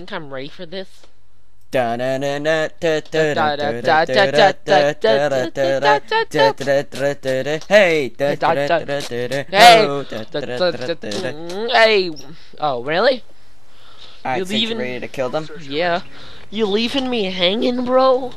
think I'm ready for this? Hey, Hey. Hey. Oh, really? Alright, You so you leaving- ready to kill them? Yeah. You leaving me hanging, bro?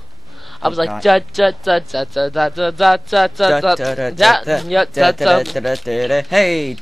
I was Oh, like, da da da da da da da da da da da da yeah da da. Hey,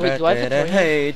Wait, do I have to hey,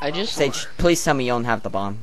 I just Sage, please tell me you don't have the bomb.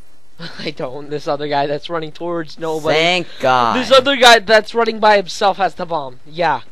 I don't. This other guy that's running towards nobody. Thank God. This other guy that's running by himself has the bomb. Yeah.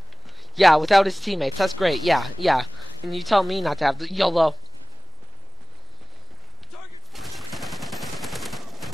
Yeah, without his teammates. That's great. Yeah, yeah. And you tell me not to have the YOLO.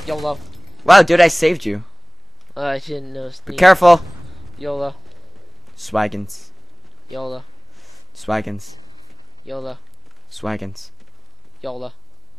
YOLO. Wow, dude, I saved you. Uh, I didn't know. Be careful. YOLO. Swaggins. YOLO. Swaggins. YOLO. Swaggins. YOLO.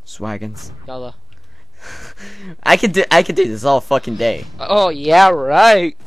Swaggins. YOLO. I could do I could do this all fucking day. Oh, yeah, right.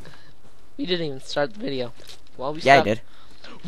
We didn't even start the video. Well, we Yeah, I did.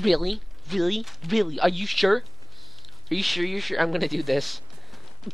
Really? Really? Really? Are you sure? Are you sure you're sure I'm gonna do this?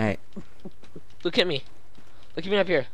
Alright. Look at me. Look at me up here.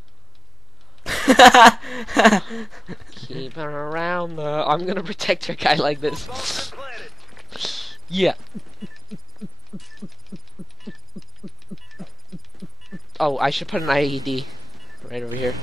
Keep her around the. I'm gonna protect your guy like this. Yeah. Oh, I should put an IED right over here.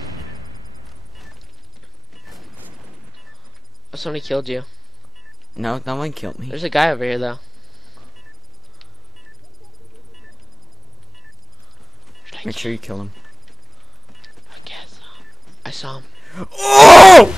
Oh, Somebody killed you. no, no one killed me. There's a guy over here though. Make sure you kill him. I guess. um, I saw him. Oh!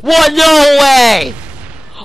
What? No way!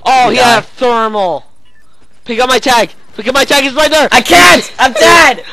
Oh, You he had a thermal. Pick up my tag. Pick up my tag. He's right there. I can't! I'm dead!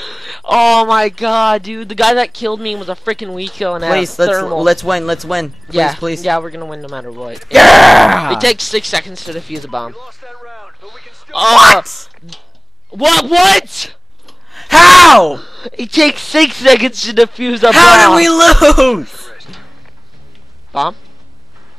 Oh my god, dude! The guy that killed me was a freaking weak kill and had a Please, let's thermal. let's win, let's win. Please, yeah, please. yeah, we're gonna win no matter what. Yeah! It takes six seconds to defuse a bomb. round, but we can still Oh, What? what? What? How? It takes six seconds to defuse a bomb. How did we lose? Bomb?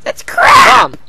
That's crap! Bomb!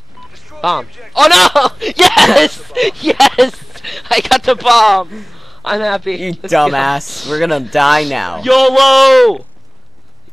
Bomb! Oh no! Yes! Yes! I got the bomb! I'm happy. You Let's go. dumbass. We're gonna die now. YOLO!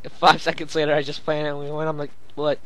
Five seconds later, I just planned it and we went. I'm like, what?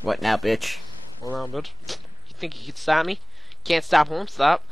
What now, bitch? Hold on, bitch. You think you can stop me? Can't stop, won't stop.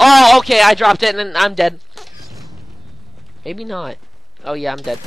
Oh, okay, I dropped it and then I'm dead. Maybe not. Oh yeah, I'm dead.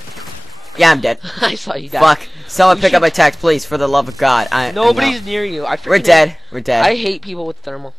Yeah, I'm dead. I saw you die. Fuck. Someone We pick should- up my text, please, for the love of God. I I Nobody's know. near you. I We're dead. We're dead. I hate people with thermal.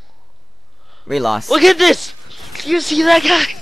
we lost. Look at this! You see that guy?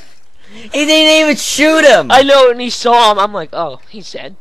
He didn't even shoot him. I know, and he saw him. I'm like, oh, he's dead.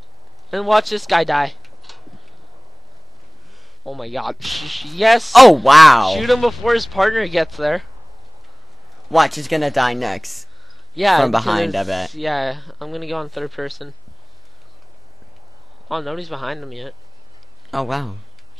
And watch this guy die. Oh my god. Yes! oh wow. Shoot him before his partner gets there. Watch, he's gonna die next. Yeah. From behind, I bet. Yeah, I'm gonna go on third person. Oh, nobody's behind him yet. Oh wow.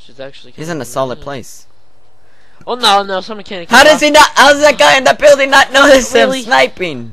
Is actually. He's in a solid amazing. place. Oh no, no, someone can't. How does he not? How does that guy in the building not notice Really? him sniping?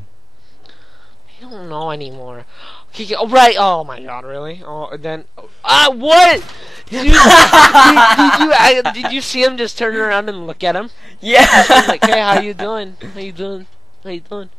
I don't know anymore. Okay, oh, right. Oh my god, really? Oh, then ah, what? Did you, did, did you I, did you see him just turn around and look at him? Yeah. He's like, hey, how you doing? How you doing? How you doing?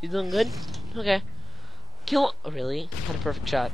You doing good? Okay. Kill. Oh, really? Had a perfect shot.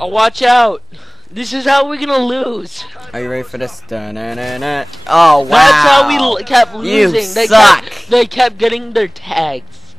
Oh, watch out! This is how we're gonna lose. Are you ready for this? Da-na-na-na. Oh wow. That's how we l- kept You losing. they suck. Kept, they kept getting their tags,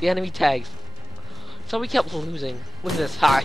the enemy tags. So we kept losing. Look at this. Hi.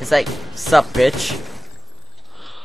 It's like, sup, bitch.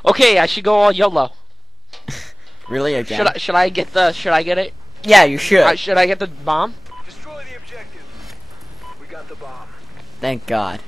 Okay, I should go all YOLO. Really again? Should I? Should I get the? Should I get it? Yeah, you should. Uh, should I get the bomb? Destroy the objective. We got the bomb. Thank God.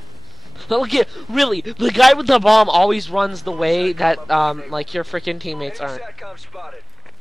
Look at really the guy with the bomb always runs the way that um like your freaking teammates aren't.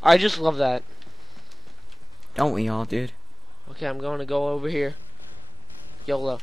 I just love that. Don't we all, dude? Okay, I'm going to go over here. YOLO.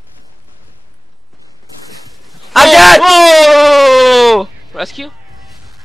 I'm dead. Whoa! Rescue?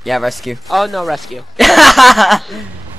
Yeah, rescue. Oh no, rescue.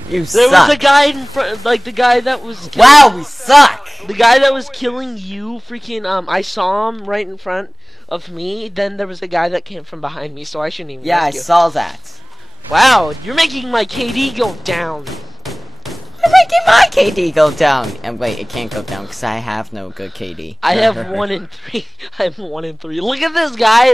you There suck. was a guy in front, like the guy that was. Killing, wow, we suck. The guy that was killing you, freaking um, I saw him right in front of me, then there was a guy that came from behind me, so I shouldn't even Yeah, I rescue. saw that. Wow, you're making my KD go down. You're making my KD go down. And wait, it can't go down because I have no good KD. I have one in three. I have one in three. Look at this guy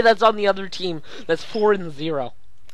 that's on the other team. That's four and zero.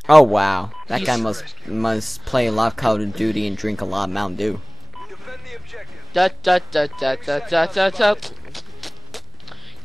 Oh wow, that guy must must play a lot of Call of Duty and drink a lot of Mountain Dew. Defend the objective. Da da da da da da da da.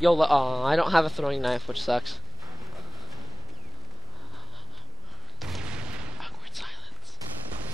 Yo, oh, I don't have a throwing knife, which sucks.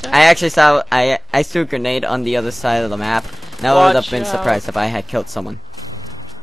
I actually saw I I threw a grenade on the other side of the map. And I would have been surprised if I had killed someone.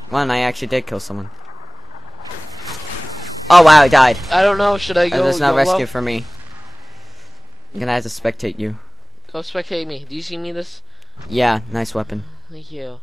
One, I actually did kill someone. Oh wow, I died. I don't know. Should I Uh, go? there's no rescue for me. I'm gonna have to spectate you. Go spectate me. Do you see me? This. Yeah, nice weapon. Thank you.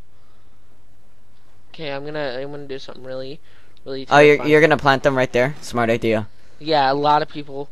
Okay, I'm gonna I'm gonna do something really, really. Oh, you're you're gonna plant them right there. Smart idea. Yeah, a lot of people.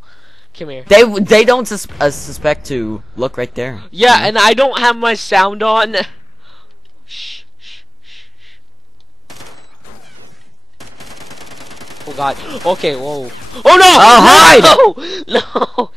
Come here. They they don't sus- uh, suspect to look right there. Yeah, and I don't have my sound on. Shh, shh. Oh god. Okay, whoa. Oh no! Oh, hide! No! no!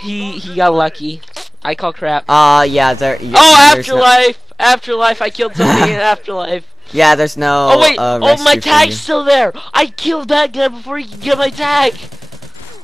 He he got lucky. I call crap. Uh, yeah, there. Oh, there's no- afterlife! Afterlife! I killed somebody in afterlife. yeah, there's no. Oh wait! Uh, oh, my tag's still there. I killed that guy before he could get my tag.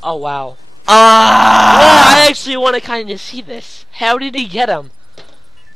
Oh wow. Ah! Well, I actually want to kind of see this. How did he get him?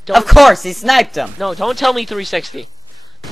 Don't Of course, he sniped him. No, don't tell me 360.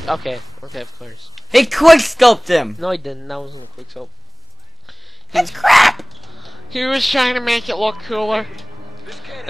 Okay, okay, of course. He quick scoped him. No, I didn't. That wasn't a quick scope. That's crap. He was trying to make it look cooler.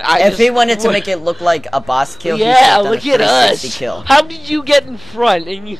I if he wanted to make it look like a boss kill, he yeah, look a at us. Kill. How did you get in front and you?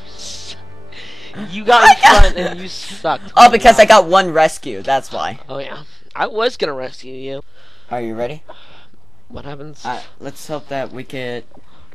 You got in front and you sucked. Oh, because I got one rescue. That's why. Oh yeah, I was gonna rescue you. Are you ready? What happens? Uh, let's hope that we get.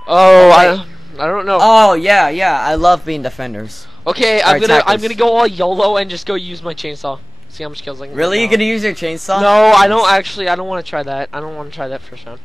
oh. I, I don't know. Oh yeah, yeah. I love being defenders. Okay, I'm gonna I'm gonna go all YOLO and just go use my chainsaw. See how much kills I can. Get. Really, you now. gonna use your chainsaw? No, I don't actually. I don't want to try that. I don't want to try that first round.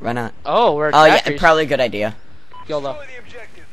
Why not? Oh, we're Oh yeah, probably a good idea. YOLO. Destroy the objective.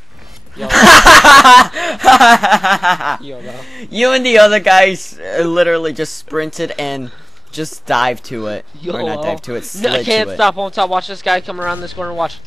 YOLO. YOLO. you and the other guys uh, literally just sprinted and just dived to it. Or not YOLO. dived to it, slid No, I can't to stop. Won't stop. Watch this guy come around this corner. Watch.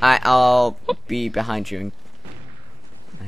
I, I'll be behind you.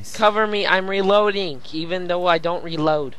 Nice. Cover me. I'm reloading, even though I don't reload.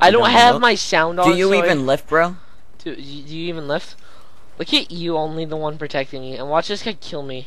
I don't, don't have reload? my sound on. Do you so even I, lift, bro? do, do you even lift? Look at you, only the one protecting me, and watch this guy kill me.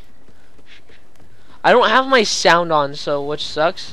I don't have my sound on, so which sucks.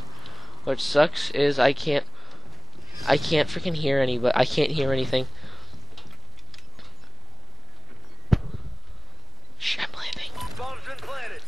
What sucks is I can't. I can't freaking hear any, but I can't hear anything. Shh, I'm leaving. Bomb's been planted.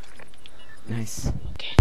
Nice. Okay.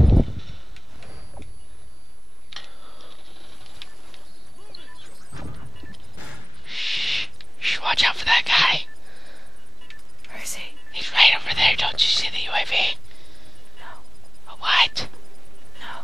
Shh. Shh, watch out for that guy. Where is he? He's right over there. Don't you see the UAV? No. A what? No.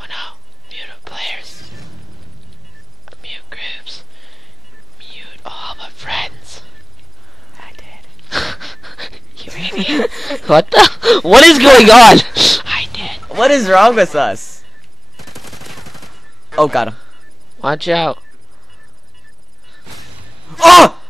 Oh no. Mute players. Mute groups. Mute all but friends. I did. you idiot. what the? What is going on? I did. What is wrong with us? Oh, got him. Watch out. Oh!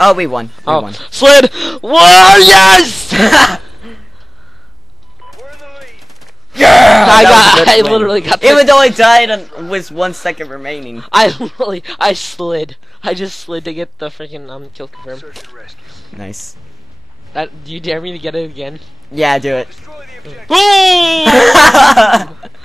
Oh, we won. We Oh, won. slid. Whoa, yes! We're in the lead. Yeah! I got. I literally got. The, Even though I died on, with one second remaining. I literally. I slid. I just slid to get the freaking um kill confirmed. Search. Nice. That. Do you dare me to get it again? Yeah, do it. Destroy the objective.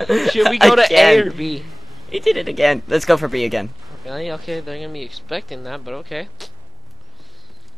Boom! Should we go to A or B? He did it again. Let's go for B again. Really? Okay, they're gonna be expecting that, but okay.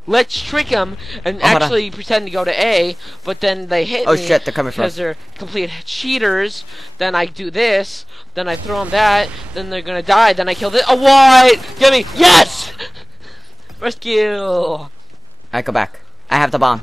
Let's trick them and Oh, actually pretend to go to A, but then they hit Oh me shit, they're coming for because they're complete cheaters. Then I do this, then I throw them that, then they're gonna die. Then I kill this. Oh, what? Get me! Yes! Rescue! Alright, go back. I have the bomb.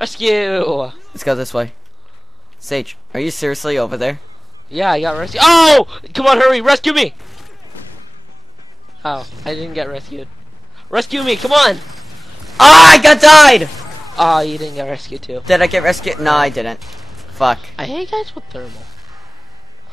Rescue! Let's go this way. Sage, are you seriously over there? Yeah, I got rescued. Oh! Come on, hurry! Rescue me! Oh, I didn't get rescued. Rescue me! Come on! Ah, I got died! Oh, you didn't get rescued too. Did I get rescued? No, I didn't. Fuck. I hate guys with thermal.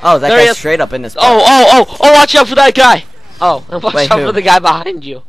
Oh, that There guy's straight up in this. Oh, oh, oh, oh, watch out for that guy. Oh, and watch Wait, out who? for the guy behind you.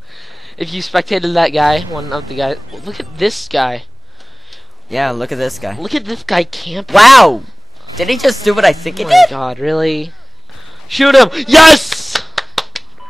If you spectated that guy, one of the guys. Look at this guy. Yeah, look at this guy. Look at this guy camping. Wow! Did he just do what I think Oh he my god, really? Shoot him! Yes!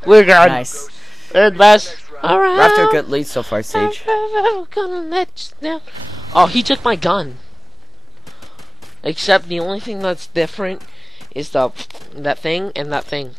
We're good. Nice. We're best. Alright. We're after a good lead so far, Sage. Gonna let you. Oh, he took my gun. Except the only thing that's different is the that thing and that thing.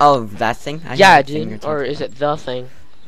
Oh, that thing? I yeah, know thing dude. Or is it the thing?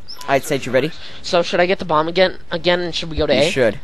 about. Alright, Sage, you ready? So should I get the bomb again? Again, and should we go to You A? should.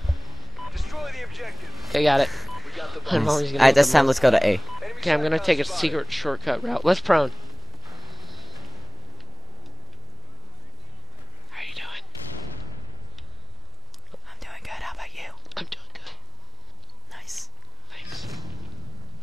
Destroy the objective. Okay, got it. We got the I'm bomb. always gonna Alright, this time bomb. let's go to A. Okay, I'm gonna take a secret shortcut route. Let's prone. How you doing? I'm doing good. How about you? I'm doing good. Nice. Thanks.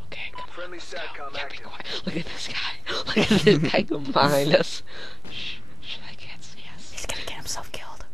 Okay, come on. Friendly SATCOM Yeah, be active. quiet. Look at this guy. Look at this guy go behind us. Shh, shh, I can't see us. He's gonna get himself killed.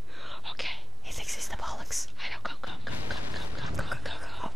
Okay. He thinks he's the Bollocks. I know. Go, go, go, go, go, go, go, go, go.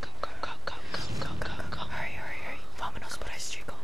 Go, go, go, go, go, go, go, go. Hurry, hurry, hurry. Vámonos por este chico.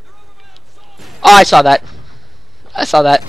Oh, I saw that. I saw that.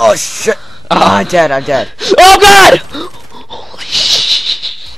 Oh, shit! Oh, Ah. I'm dead, I'm dead. Oh god! Holy sh!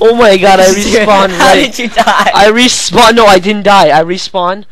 Oh my god, I respawned How right. did you die? I respawned. No, I didn't die. I respawned.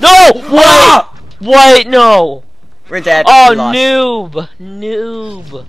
No! Wait! Ah! Wait, no! We're dead. Oh, We noob! Noob!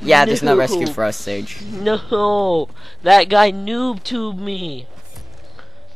Yeah, there's no rescue for us, Sage. No! That guy noob tubed me!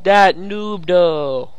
That noob though.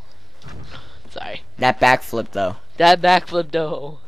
Sorry. That backflip, though. That backflip though.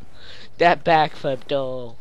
That backflip though.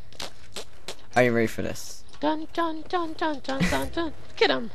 Are you ready for this? Dun dun dun dun dun dun dun. Look at him.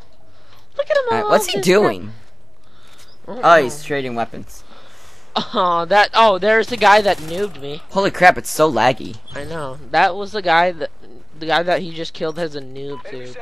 Look at him. What's he doing? Oh, he's trading weapons. Oh, that. Oh, there's the guy that noobed me. Holy crap, it's so laggy. I know. That was the guy that. The guy that he just killed has a noob Enemy too.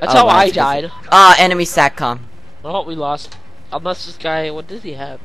That's Oh, how wow, I died. Ah, enemy SATCOM. Oh, we lost. Unless this guy. What does he have?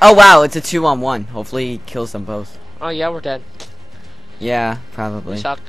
Oh wow, it's a two on one. Hopefully he kills them both. Oh yeah, we're dead. Yeah, We probably. suck.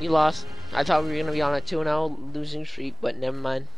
We lost. I thought we were gonna be on a two and zero losing streak, but never mind.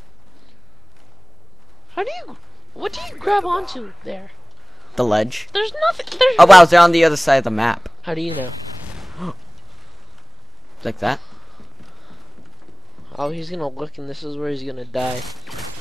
How do you. What do you grab onto there? The ledge. There's nothing. There's Oh wow, they're on the other side of the map. How do you know? Like that. Oh, he's gonna look and this is where he's gonna die.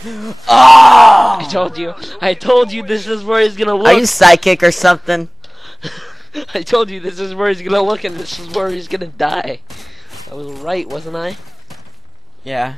Oh! I told you. I told you this is where he's gonna look. Are you psychic or something? I told you this is where he's gonna look and this is where he's gonna die. I was right, wasn't I? Yeah.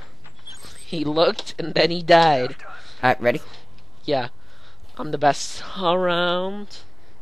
He looked and then he died. Alright, ready? Yeah. I'm the best around.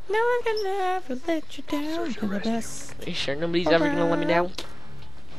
No one can ever let you down. You're the best. Are you sure nobody's ever gonna let me down?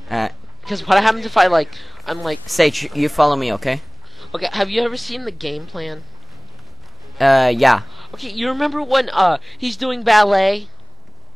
Alright. Because what happens if I like, I'm like, Sage, you follow me, okay? okay, have you ever seen the game plan? Uh, yeah. Okay, you remember when uh he's doing ballet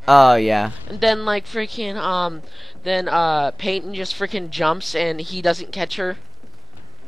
Oh, yeah. and then like freaking um then uh Peyton just freaking jumps and he doesn't catch her.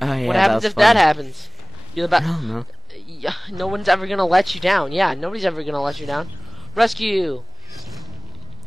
Oh, yeah. what happens that if was that happens? You're the I best. don't know. Yeah, no one's ever gonna let you down. Yeah, nobody's ever gonna let you down. Rescue!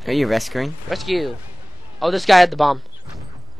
Are you rescuing? Rescue! Oh, this guy had the bomb.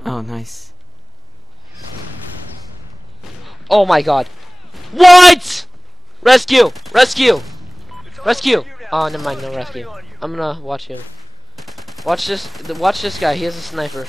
Oh, nice. Oh my god. What? Rescue! Rescue! Rescue! on you now. Oh, never mind, no rescue. I'm gonna watch you. Watch this. Watch this guy. He has a sniper.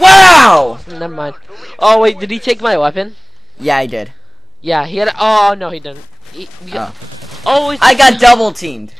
Wow! Never mind. Oh wait, did he take my weapon? Yeah, I did. Yeah, he had. Oh no, he didn't. He, got, ah. oh, it's, I got double teamed.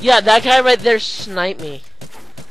Yeah, that guy right there sniped me.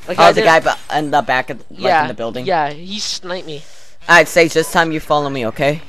Like Oh, the guy in the back of like yeah, in the building. Yeah, he sniped me. Alright, Sage, this time you follow me, okay?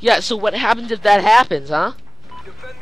Yeah. So what happens if that happens, huh?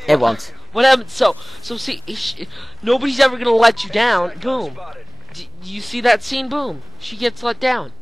It won't. What happens? So, so see, sh- nobody's ever gonna let you down. Boom. spotted. D- you see that scene? Boom. She gets let down.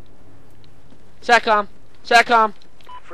Satcom. Satcom.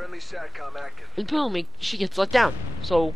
Friendly SATCOM active. And boom, it- she gets let down. So,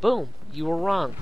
boom, you were wrong.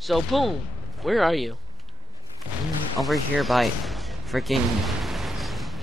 So, boom, where are you? Mm, over here by freaking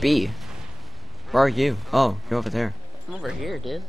B. Where are you? Oh, you're over there. I'm over here, dude.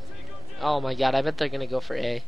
Oh my god, I bet they're gonna go for A.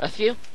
A Kill confirmed.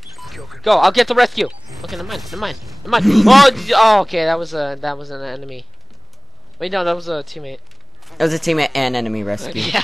Go, I'll get the rescue. Okay, never mind, never mind, never mind. oh, did you- oh, okay, that was a that was an enemy. Wait, no, that was a teammate. That was a teammate and enemy rescue. yeah,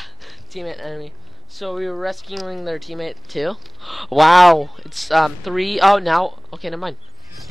teammate and enemy. So we were rescuing their teammate too. Wow, it's um three. Oh, now okay, never mind.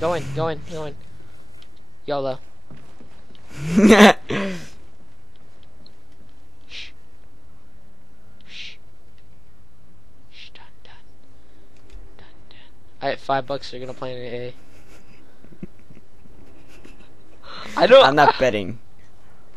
Go in, go in, go in. YOLO. Shh. Shh. Shh. Dun dun. Dun dun. Alright, five bucks. You're gonna play an A. I don't. I'm not betting.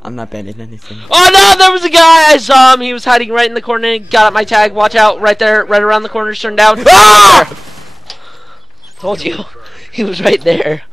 I'm not betting anything. Oh no, there was a guy. I saw him. He was hiding right in the corner. He got up my tag. Watch out, right there, right around the corner. Turned down. Ah! Told you, he was right there.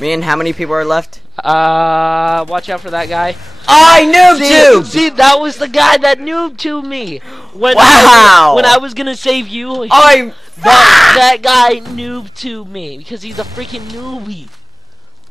Me and how many people are left? Uh, watch out for that guy. I knew See, see, that was the guy that noob to me. When Wow. I, when I was gonna save you, he- I that that guy noob to me because he's a freaking newbie.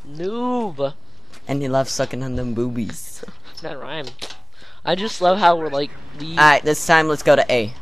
Noob. and he loves sucking on them boobies. That rhyme. I just love how we're like we. Alright, this time let's go to A.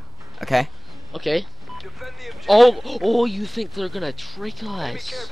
Okay? okay. Defend the objective. Oh, oh, you think they're gonna trick us?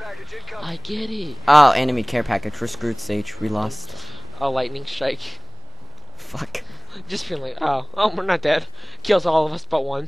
I get it. Oh, enemy care package. We're screwed, Sage. We lost. A lightning strike. Fuck. Just feeling like, oh, oh, we're not dead. Kills all of us but one.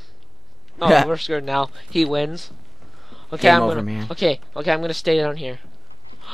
Oh, Yeah. we're screwed now. He wins. Okay, Game I'm over, gonna. man. Okay, okay, I'm gonna stay down here.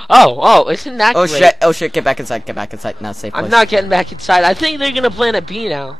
Oh, oh, isn't that Oh great? shit, oh shit, get back inside, get back inside. Not safe I'm not getting back inside. I think they're gonna plan a B now.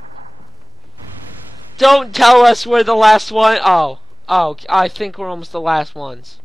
Don't tell us we're the last one. Oh, oh, I think we're almost the last ones.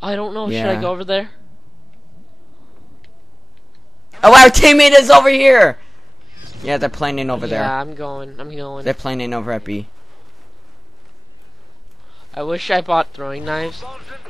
I don't know. Should I go over there? Oh, our teammate is over here! Yeah, they're planning over yeah, there. Yeah, I'm going. I'm going. They're planning over at B. I wish I bought throwing knives.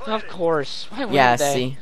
Of course. Why wouldn't Yeah, they? see?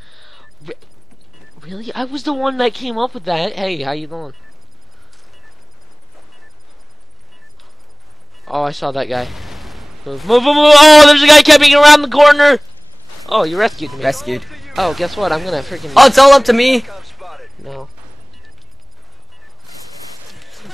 Really? I was the one that came up with that. Hey, how you doing? Oh, I saw that guy. Move, move, move, move. Oh, there's a guy camping around the corner. Oh, you rescued me. Rescued. Oh, guess what? I'm gonna freaking. Oh, it's all up to me! No.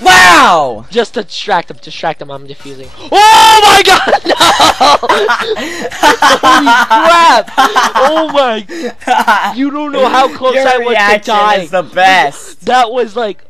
Wow! Just to distract him, distract him, I'm defusing. Oh my god, no! Holy crap! Oh my, you don't know how close Your I was to reaction dying. is the best. That was like,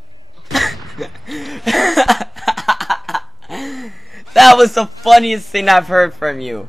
that was the funniest thing I've heard from you.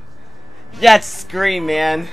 That scream, man.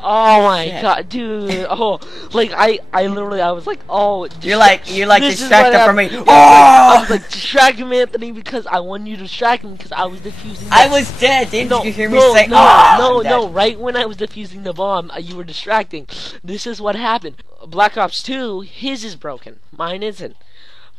It failed. Regroup, Go Squad. oh my Shit. god, dude. Oh, like I, I literally, I was like, oh. You're like, you're like distracted from me. Yeah, I Oh! was like, distract him, Anthoney, because I want you to distract him because I was defusing. I was dead. Didn't no, you hear me no, say, no, "Oh, no, no. Right when I was defusing the bomb, uh, you were distracting. This is what happened. Black Ops 2, his is broken. Mine isn't.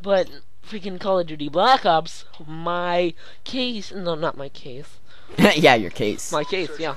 But freaking Call of Duty Black Ops, my case, no, not my case. yeah, your case. My case, yeah.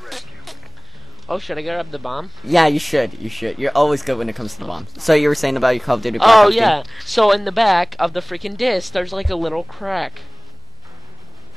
Oh, should I grab the bomb? Yeah, you should. You should. You're always good when it comes to the bombs. So you were saying about your Call of Duty Black Oh Ops yeah. So in the back of the freaking disc, there's like a little crack.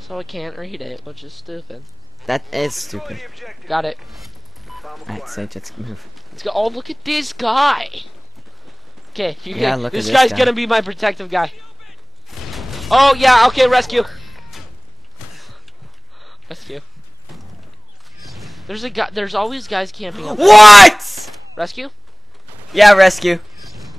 So I can't read it, which is stupid. That is stupid. Got it. Bomb Alright. Sage, let's move. Let's go. Oh, look at this guy. Okay, you Yeah, good. look this guy's guy. gonna be my protective guy. Oh yeah. Okay, rescue. Rescue. There's a guy. There's always guys camping up. What? Rescue? Yeah, rescue.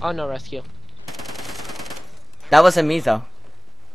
Oh no, rescue. That wasn't me though.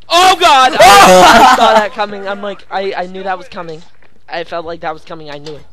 Oh god! I, I saw that coming. I'm like, I, I knew that was coming. I felt like that was coming. I knew it.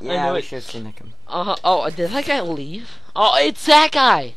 Yeah, know we should have seen that come. Uh oh, did that guy leave? Oh, it's that guy.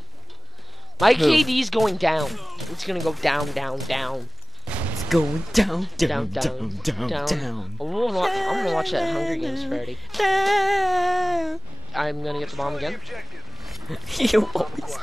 My Who? KD's going down. It's gonna go down, down, down. It's going down, down, Down, down, down, down, down. down. I'm gonna, wa- I'm gonna watch that Hunger Games Freddy. I'm gonna get the bomb again. objective. you always.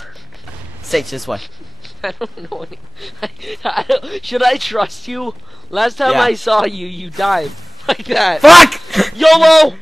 Sage, this way. I don't know. Any, I, I don't, should I trust you? Last time Yeah. I saw you, you died like that. Fuck! YOLO!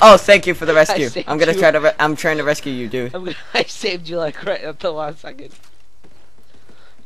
Oh, thank you for the rescue. I'm gonna you. try to. Re- I'm trying to rescue you, dude. I'm gonna, I saved you like right at the last second.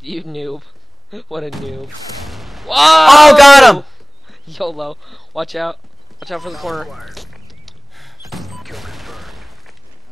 You noob. What a noob. Whoa! Oh, got him! YOLO. Watch out. Watch out for the corner. Confirmed.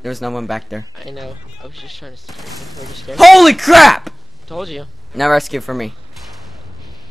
There's no one back there. I know. I was just trying to scare you. We're just scared. Holy crap! Told you. Now rescue for me.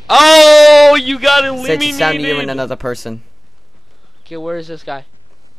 Oh, you got Sage, it's down to you and eliminated. another person. Okay, where is this guy?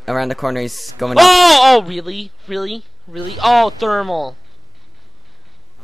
Around the corner, he's going up. Oh, oh, really? Really? Really? Oh, thermal.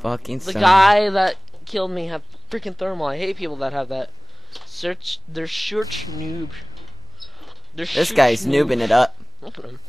Fucking The son. guy that killed me have freaking thermal. I hate people that have that. Search. They're search noob. They're This guy's noob. noobing it up. Look at him.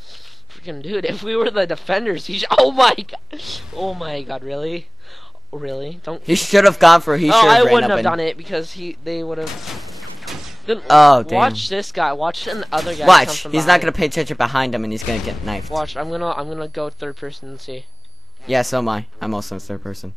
Freaking dude, if we were the defenders, he's. Oh my god. Oh my god, really? Really? Don't. He should have gone for. He oh, should I have ran wouldn't up have and. done it because he. They would have. Then Oh damn. Watch this guy. Watch the other guy. come Watch. He's not gonna pay attention behind him, and he's gonna get knifed. Watch. I'm gonna. I'm gonna go third person and see. Yeah, so am I. I'm also a third person.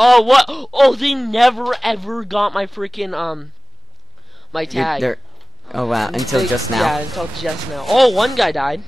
Oh what? Oh, they never ever got my freaking um. My tag. they're- Oh wow! Until They- just now. Yeah, until just now. Oh, one guy died.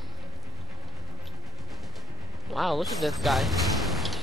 Wow, look at this guy.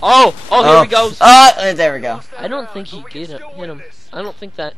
Oh, oh, here he goes. Oh, uh, there we go. I don't think he But we can did it, hit him. I don't think that.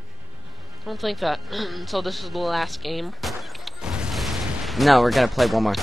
I don't think that. so this is the last game. No, we're gonna play one more.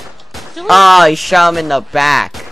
Oh, he shot him in the back.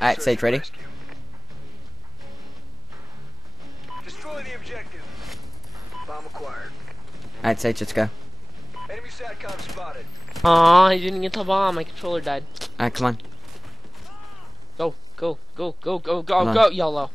Alright, Sage, ready? Rescue. Destroy the objective. Bomb acquired. Alright, Sage, let's go. Enemy SATCOM spotted. Aw, I didn't get the bomb. My controller died. Alright, come on. Go, go, go, go, go, go, Hold on. go, YOLO.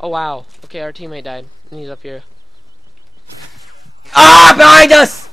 Oh wow. Okay, our teammate died, and he's up here. Ah, behind us!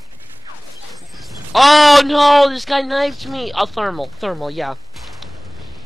Oh no! This guy knifed me. Oh, thermal, thermal, yeah.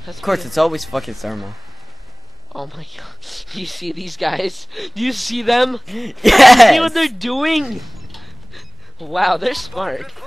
That's Of course, pretty- it's always fucking thermal. Oh my god. Do you see these guys? Do you see them? See what they're doing? Wow, they're smart.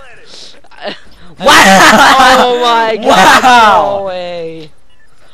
Wow! oh my god, Wow! no way.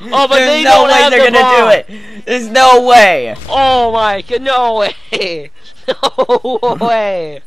Oh, but There's they no don't way have they're the gonna bomb. do it. There's no way. Oh my god, no way. No way.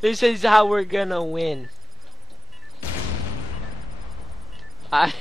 This is how we're gonna win. I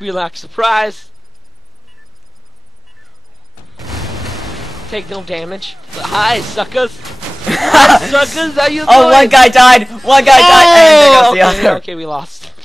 relax surprise. Take no damage. Hi, suckers. Hi, suckers. How you doing? Oh, one guy died. One guy died, and there Oh, goes the okay, other. okay, we lost.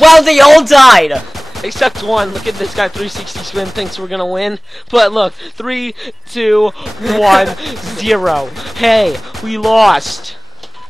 Well, they all died. Except one. Look at this guy, 360 spin, thinks we're gonna win. But look, three, two, one, zero. Hey, we lost.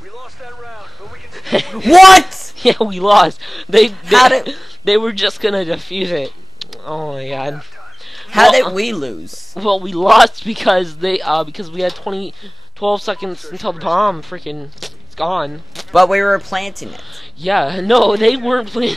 We lost that round, but we can What? yeah, we lost. They they, they were just gonna defuse it. Oh my god. How Well, did we lose? Well, we lost because they uh because we had 20, 12 seconds until the bomb freaking it's gone. But we were planting it. Yeah, no, they weren't playing.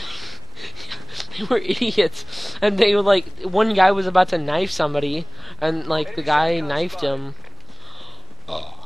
they were idiots, and they were like one guy was about to knife somebody, and like the guy knifed him.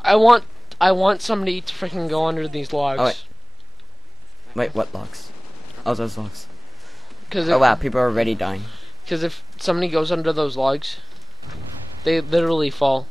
I want, I want somebody to freaking go under these logs. Wait. What logs? Oh, those logs. Cause Oh if, wow, people are already dying. Cause if somebody goes under those logs, they literally fall.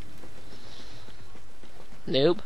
Noob.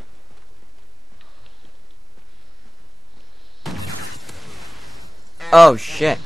Oh shit.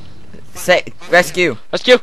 Say rescue. Rescue!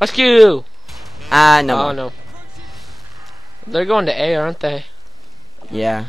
Rescue! Ah, no. oh no. They're going to A, aren't they? Yeah.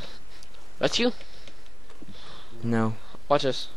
Rescue? No. Watch this.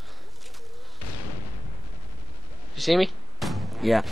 You see me? Yeah.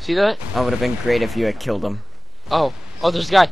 See that? That would have been great if you had killed him. Oh, oh, there's a guy.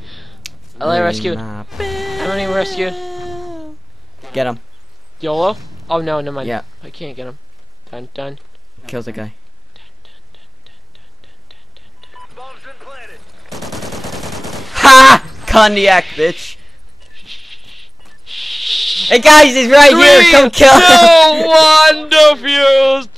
LA rescued. Nah. How many rescued? Get him. YOLO? Oh no, never mind. Yeah. I can't get him. Done, done. Kills the guy. bomb's been planted. Ha! Cognac, bitch. Hey guys, he's right here. Come kill him. two, one, defused.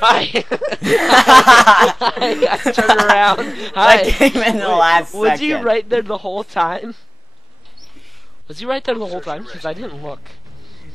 Hi. Hi. I turned around. Hi. I came in the last Was second. he right there the whole time? Was he right there the whole time? Because I didn't look.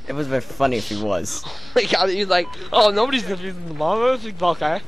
It was very funny if he was. Oh like, I- he's like, oh, nobody's defusing the. I think, Okay.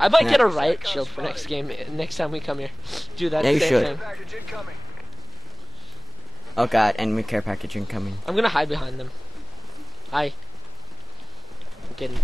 I might Yeah. get a riot shield for next game, next time we come here. Do that Yeah, you should. thing. Oh god, enemy care package incoming. I'm gonna hide behind them. Hi. I'm kidding.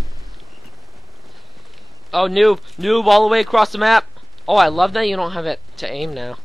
Oh, noob. Noob all the way across the map. Oh, I love that you don't have it to aim now.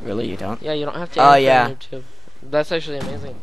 Really, you don't? Yeah, you don't have to aim Oh, yeah. That's actually amazing.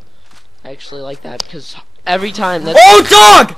I actually like that because every time that's... Oh, dog!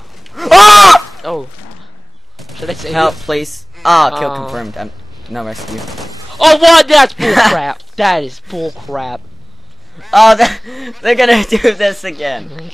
Ah! Oh. Should I say Help, it? please. Ah, kill Oh. confirmed. I'm no rescue. Oh, what? That's bull crap. That is bull crap. Oh, they're, they're gonna do this again.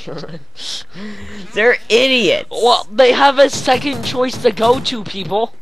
They're idiots. well, they have a second choice to go to, people.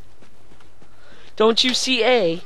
Don't you see A?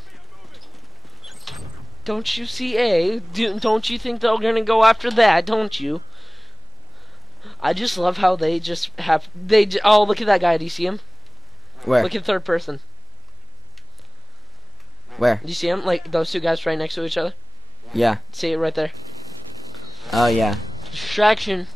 Don't you see A? Do, don't you think they're gonna go after that? Don't you? I just love how they just have they. j- Oh, look at that guy. Do you see him? Where? Look at third person. Where? Do you see him? Like those two guys right next to each other. Yeah. See it right there. Oh yeah. Distraction.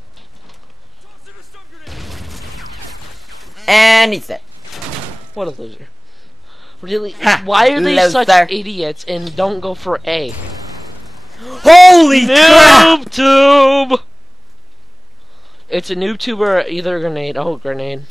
And he's dead. What a loser. Really? Ha, Why are they such idiots and don't go for A? Holy crap! Noob tube. It's a noob tube or either grenade. Oh, grenade.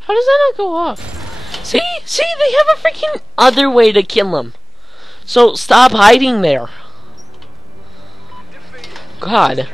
How does that not go off? See, see, they have a freaking other way to kill him. So stop hiding there. God,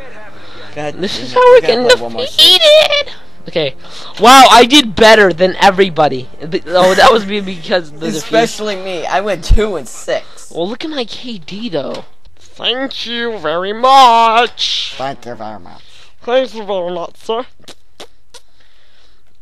God, this is how we're getting play one more save. defeated. Okay. Wow, I did better than everybody. Oh, that was me because of the defeat. Especially me. I went two and six. Well, look at my KD though. Thank you very much. Thank you very much. Thank you very much, sir.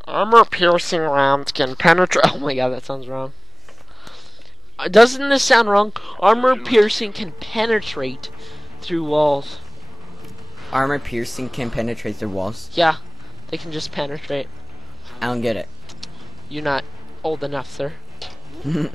Armor piercing rounds can penetrate. Oh my god, that sounds wrong. Doesn't this sound wrong? Armor piercing can penetrate through walls. Armor piercing can penetrate through walls. Yeah, they can just penetrate. I don't get it. You're not old enough, sir.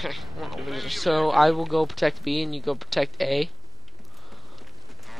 so I will go protect B and you go protect A.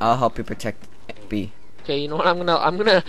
I'll help you protect B. Okay, you know what? I'm gonna, I'm gonna.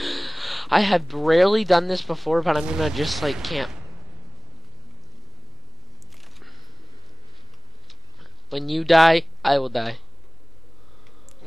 I have rarely done this before, but I'm gonna just like camp. When you die, I will die.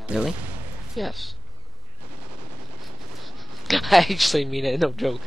Really? Yes. I actually mean it, no joke.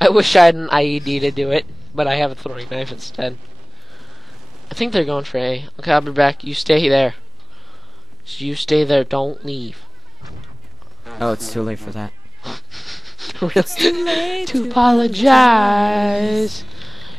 I wish I had an IED to do it, but I have a throwing knife instead. I think they're going for A. Okay, I'll be back. You stay there. You stay there. Don't leave. Oh, it's too late for that. really? to apologize.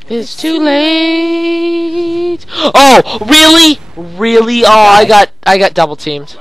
It's too late. Oh, really? Really? Oh, I got I got double teamed.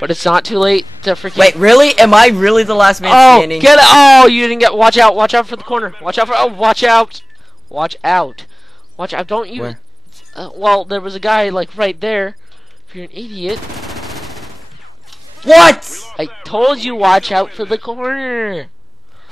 But it's not too late to freaking Wait, really? Am I really the last man Oh, standing? get it! Oh, you didn't get. Watch out! Watch out for the corner! Watch out for! Oh, watch out! Watch out! Watch out! Don't you? Where? Uh, well, there was a guy like right there. If you're an idiot, What? I told you watch out for the corner.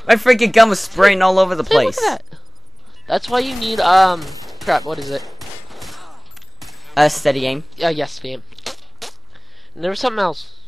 My freaking gun was spraying all over the Hey, place. look at that. That's why you need um. Crap. What is it? A steady aim. Yeah. Yes, fam. And there was something else.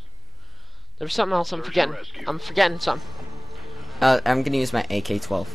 There was something else. I'm forgetting. I'm forgetting something. Uh, I'm gonna use my AK-12.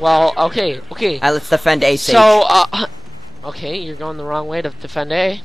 Well, okay, okay. Alright, let's defend A safe. So, uh, okay, you're going the wrong way to defend A.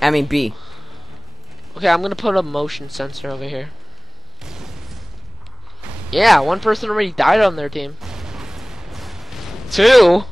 I mean B. Okay, I'm gonna put a motion sensor over here. Yeah, one person already died on their team. Two.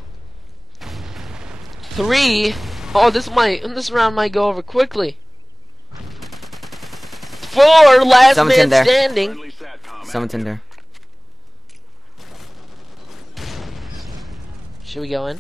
Three. Oh, this might, this round might go over quickly. Four. Last Someone's man in there. standing. Someone's in there. Should we go in?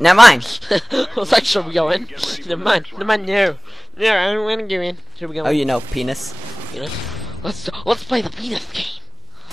Never mind. I was like, should we go in? Never mind. Never mind. No. No, I don't want to go in. Should we go Oh, in? you know, penis. Penis? Let's let's play the penis game.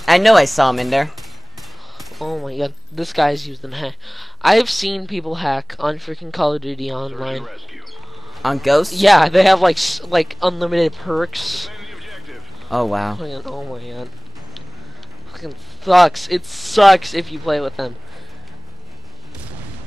I know I saw him in there. Oh my god, this guy's using hack. I've seen people hack on freaking Call of Duty online. On Ghost? Yeah, they have like s- like unlimited perks. Oh, wow. Oh fucking- Oh my god, fucking sucks. It sucks if you play with them.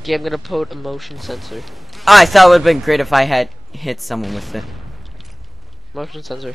Okay, I'm gonna put a motion sensor. Oh, I thought it would have been great if I had hit someone with it. Motion sensor.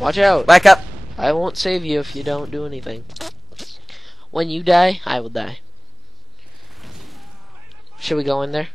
Watch out. Back up. I won't save you if you don't do anything. When you die, I will die. Should we go in there?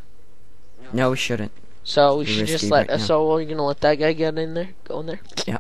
No, we shouldn't. So we should just let. right so we're gonna let that guy get in there. Go in there. Yeah.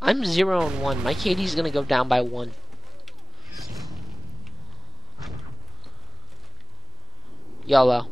I'm zero and one. My KD's gonna go down by one. YOLO.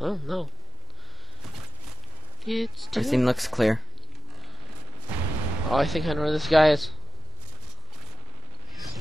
Oh no. It's Everything looks clear. Oh, I think I know where this guy is.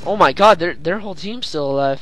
Oh my god, their their whole team's still alive.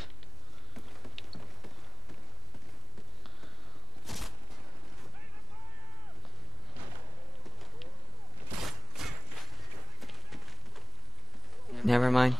Never mind.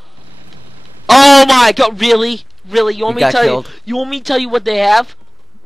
Oh my god, really? Really? You want me to tell killed. you You want me to tell you what they have?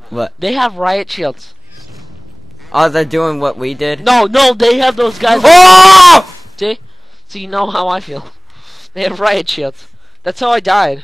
What? They have riot shields. Oh, they're doing what we did? No, no, they have those guys. Oh! See? So you know how I feel. They have riot shields. That's how I died.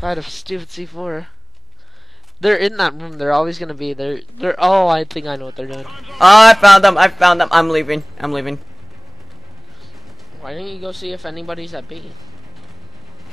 Died of stupid C4. They're in that room. They're always gonna be there. They're. Oh, I think I know what they're doing. Oh, I found them. I found them. I'm leaving. I'm leaving. Why don't you go see if anybody's at B?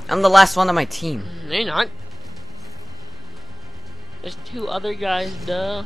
I'm the last one on my team. No, you're not. There's two other guys, duh.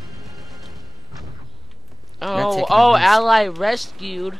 Oh, oh, ally rescued.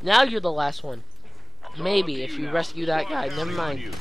Now you're the last one. Maybe if you rescue that guy. Never mind.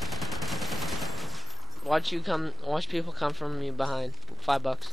Watch you come. Watch people come from you behind. Five bucks.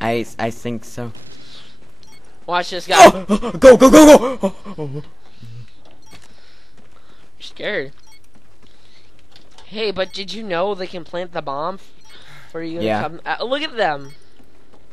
I I think so. Watch this guy. go go go go! You're scared. Hey, but did you know they can plant the bomb f- for you Yeah. to come? Uh, look at them.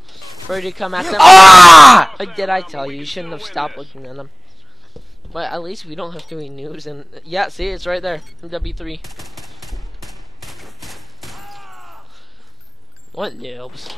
For you to come at them. Ah! Like, did I tell you? You shouldn't have stopped looking at them. But at least we don't have to eat news. And yeah, see, it's right there. MW3. What noobs?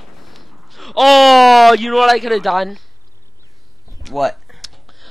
Oh, you know what I could have done? What?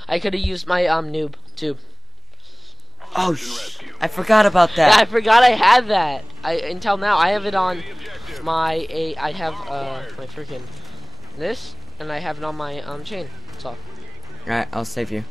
I could have used my um noob tube. Oh, I forgot about Yeah, I forgot I had that. I until now I have it on my a. I have uh my freaking this, and I have it on my um chain. So. Alright, I'll save you.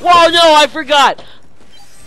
Whoa, no, I forgot.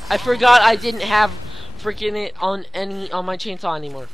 I forgot I didn't have freaking it on any on my chainsaw anymore.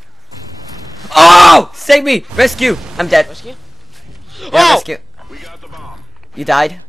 Oh! Save me! Rescue! I'm dead. Rescue? Yeah, oh, rescue. We got the bomb. You died?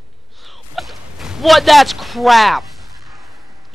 what? That's crap.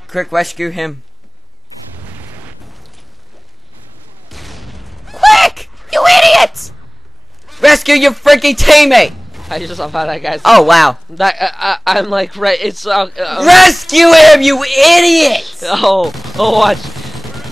Quick, rescue him. Quick! You idiots! Rescue your freaking teammate! I just saw how that guy's. Oh, wow. That uh, I, I'm like right. It's uh, uh, Rescue him, you idiot! oh oh watch.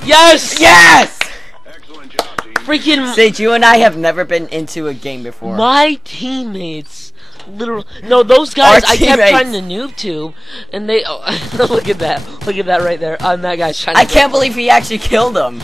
Yes. Yes! Excellent job, team. Freaking Sage, you and I have never been into a game before. My teammates, literal. No, those guys. Our I kept trying to noob tube, and they. Oh, look at that! Look at that right there. Um, that guy's trying. To I can't believe he actually killed him.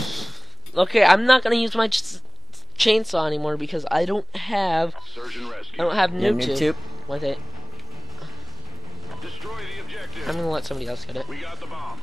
Okay, I'm not gonna use my ch- chainsaw anymore because I don't have. Search and rescue. I don't have Yeah, noob noob tube. tube. With it, Destroy the objective. I'm gonna let somebody else get it. We got the bomb.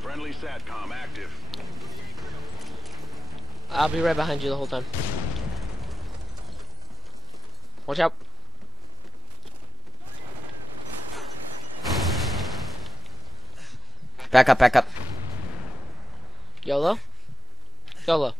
Friendly SATCOM active. I'll be right behind you the whole time. Watch out! Back up, back up. YOLO. YOLO.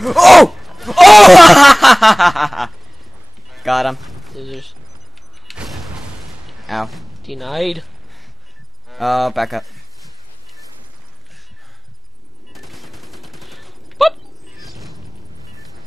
Oh! Oh! Got him. Losers. Ow. Denied. Uh, back up. Boop.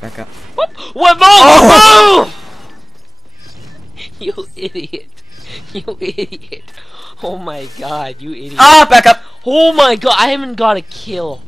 Back up. Boop. What move? Oh! Move! You idiot. You idiot. Oh my god, you idiot. Ah, back up. Oh my god, I haven't got a kill.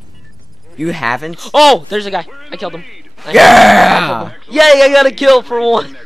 You haven't? Oh, there's a guy. I killed him. I Yeah! Yay, I got a kill for one.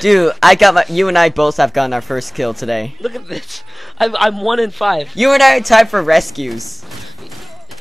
Dude, I got my. You and I both have gotten our first kill today. Look at this. I'm, I'm one in five. You and I are tied for rescues.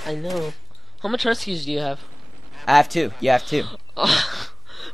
I know. How much rescues do you have? I have two. You have two.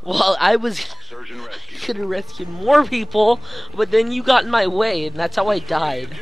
well, I was Search and rescue. could have rescued more people, but then you got in my way, and that's how I died.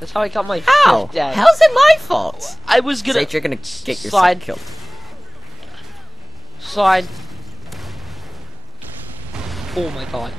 That's how I got my How? fifth death. How's it my fault? I was gonna Sage, you're gonna get yourself slide. killed. slide. Oh my god.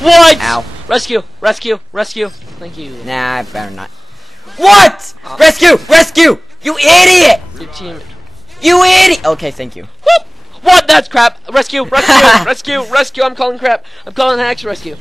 What? Ow. Rescue! Rescue! Rescue! Thank you. Nah, I better not. What? Uh. rescue! Rescue! You idiot! Your team. You idiot! Okay, thank you. Whoop! What? That's crap! Rescue! Rescue! rescue! Rescue! I'm calling crap! I'm calling next rescue.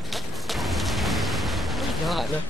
Oh my god.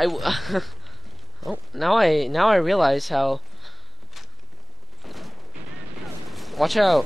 I. w- oh, now I now I realize how. Watch out!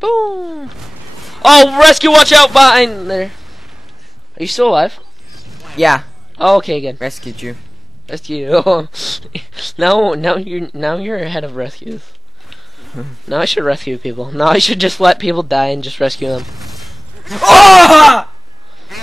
Boom! Oh, rescue! Watch out behind there. Are you still alive? Yeah, Oh, okay, good. rescued you. Rescue. now, now you're now you're ahead of rescues. now I should rescue people. Now I should just let people die and just rescue them. Oh!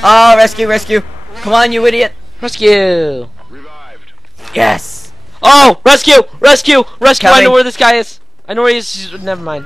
Oh, rescue, rescue. Come on, you idiot. Rescue! Revived. Yes. Oh! Rescue! Rescue! Rescue! I know where this guy is. I know where he is. Never mind.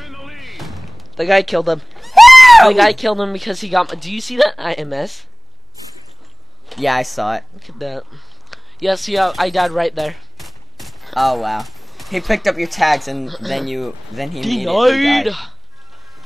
The guy killed him. The guy killed him because he got. Do you see that IMS? Yeah, I saw it. Look at that. Yes yeah, see how I died right there. Oh, wow. He picked up your tags and then you, then he immediately Denied. died.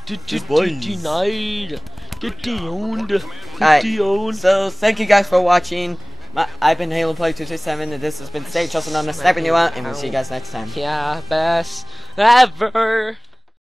D- d- Just boys. d- Denied. Get owned. Alright, Get owned. so thank you guys for watching. My, I've been Halo Play 227 and this has been Sage, also known as Sniping You Out, and we'll see you guys next time. Yeah, best ever.